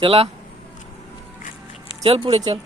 चला. चल पुढे चल.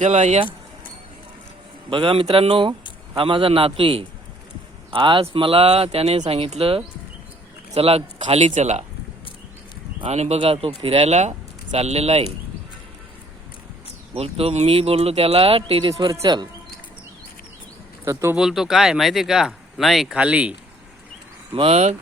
चला या. बघा मित्रांनो हा माझा नातू आहे. आज मला त्याने सांगितलं चला खाली चला. आणि बघा तो फिरायला चाललेला आहे. बोलतो मी बोललो त्याला टेरेसवर चल. तर तो बोलतो काय माहिती आहे का? नाही खाली. मग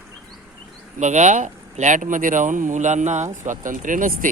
बघा फ्लॅटमध्ये राहून मुलांना स्वातंत्र्य नसते.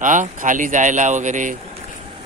हा खाली जायला वगैरे.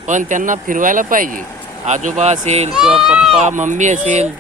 पण त्यांना फिरवायला पाहिजे. आजोबा असेल किंवा पप्पा मम्मी असेल.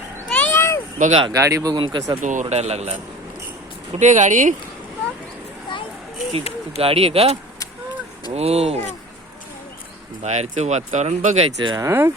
बघा गाडी बघून कसा तो ओरडायला लागला. कुठे आहे गाडी? ती गाडी आहे का? हो. बाहेरचं वातावरण बघायचं हा?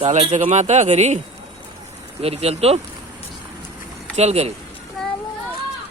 चालायचं का मग आता घरी? घरी चलतो? चल घरी.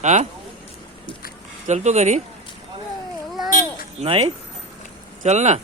हा? चलतो घरी? नाही? चल ना.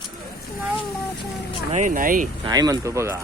नाही नाही. नाही म्हणतो बघा.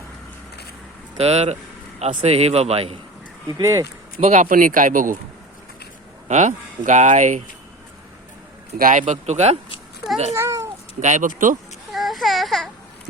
तर असं हे बाबा आहे. इकडे बघ आपण हे काय बघू. हा? गाय. गाय बघतो का? गाय बघतो?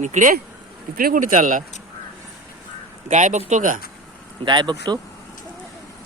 इकडे? इकडे कुठे चालला? गाय बघतो का? गाय बघतो?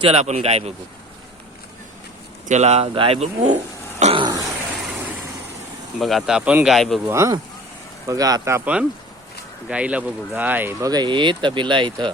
चल आपण गाय बघू. चला गाय बघू. बघ आता आपण गाय बघू हा? बघा आता आपण गाईला बघू. गाय बघा हे तबेला इथं.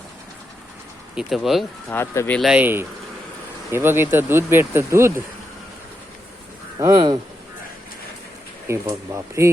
इथं बघ हा तबेला आहे. हे बघ इथं दूध भेटतं दूध. हा. हे बघ बापरे.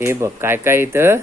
हे बघ काय काय इथं?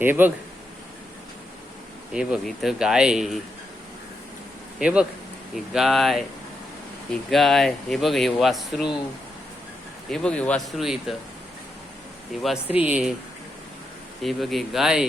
हे बघ. हे बघ इथं गाय हे बघ ही गाय. ही गाय हे बघ हे वासरू हे बघ हे वासरू इथं. हे वासरी आहे हे बघ हे गाय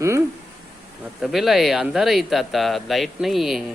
हम्म? तबेला आहे अंधार इथं आता लाइट नाही आहे.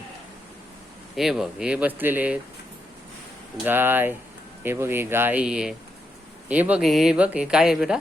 हे बघ हे बसलेले आहेत. गाय हे बघ हे गाय आहे. हे बघ हे बघ हे काय आहे बेटा?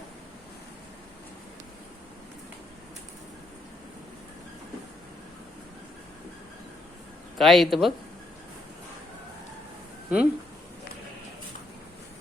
काय इथं बघ?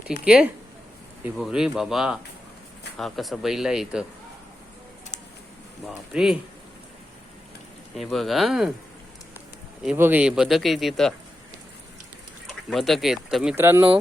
ठीक आहे? हे बघ रे बाबा हा कसा बैल आहे इथं. बापरे. हे बघ हा. हे बघ हे बदक आहे तिथं बदक आहेत. तर मित्रांनो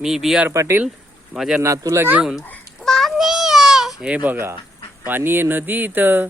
मी बी आर पाटील माझ्या नातूला घेऊन. हे बघा पाणी आहे नदी इथं.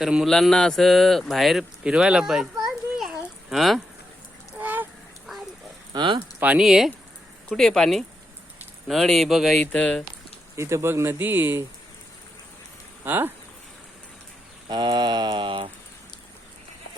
तर मुलांना असं बाहेर फिरवायला पाहिजे. हा? हा? पाणी आहे? कुठे आहे पाणी? नळ आहे बघा इथं. इथं बघ नदी आहे. हा? हा.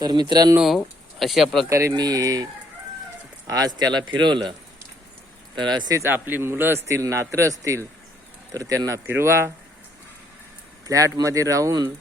तर मित्रांनो अशा प्रकारे मी आज त्याला फिरवलं. तर असेच आपली मुलं असतील नात्र असतील तर त्यांना फिरवा. फ्लॅटमध्ये राहून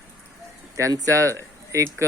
त्यांचा एक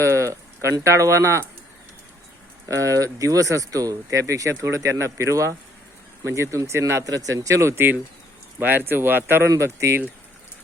कंटाळवाना दिवस असतो त्यापेक्षा थोडं त्यांना फिरवा. म्हणजे तुमचे नात्र चंचल होतील बाहेरचं वातावरण बघतील.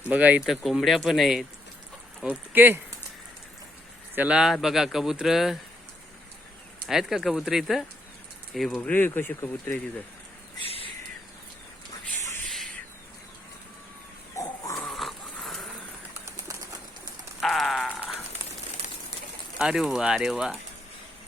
बघा इथं कोंबड्या पण आहेत. ओके. चला बघा कबूतर. आहेत का कबूतर इथं? हे बघ रे कसे कबूतर आहेत इथं. अरे वा अरे वा.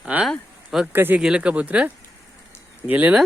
हा बघ कसे गेले कबूतर? गेले ना?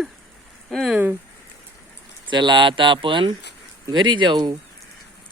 हम्म. चला आता आपण घरी जाऊ.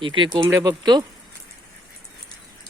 इकडे कोंबड्या बघतो.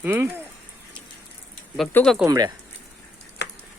हम्म? बघतो का कोंबड्या?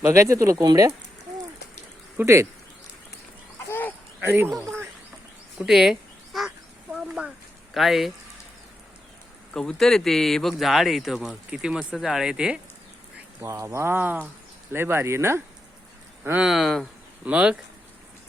बघायचं तुला कोंबड्या? कुठे आहेत? अरे. कुठे आहे? काय कबूतर आहे ते. हे बघ झाड आहे इथं मग. किती मस्त झाड आहे ते. बाबा लय भारी आहे ना? हा मग?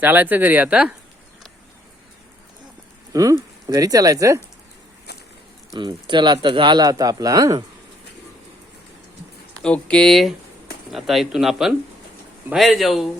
चालायचं घरी आता? हम्म घरी चालायचं? चल आता झाला आता आपला ओके आता इथून आपण बाहेर जाऊ.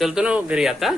चलतो ना हो घरी आता?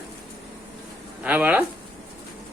हा बाळा?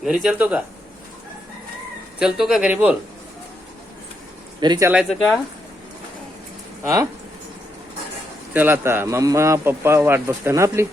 घरी चलतो का? चलतो का घरी बोल? घरी चालायचं का? हा? चला आता मम्मा पप्पा वाट बघता ना आपली?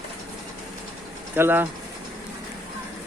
चला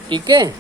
ठीक आहे?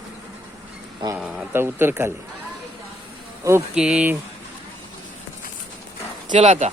हा आता उतर खाली. ओके. चला आता.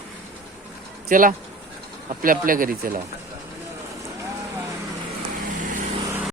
चला. आपल्या आपल्या घरी चला.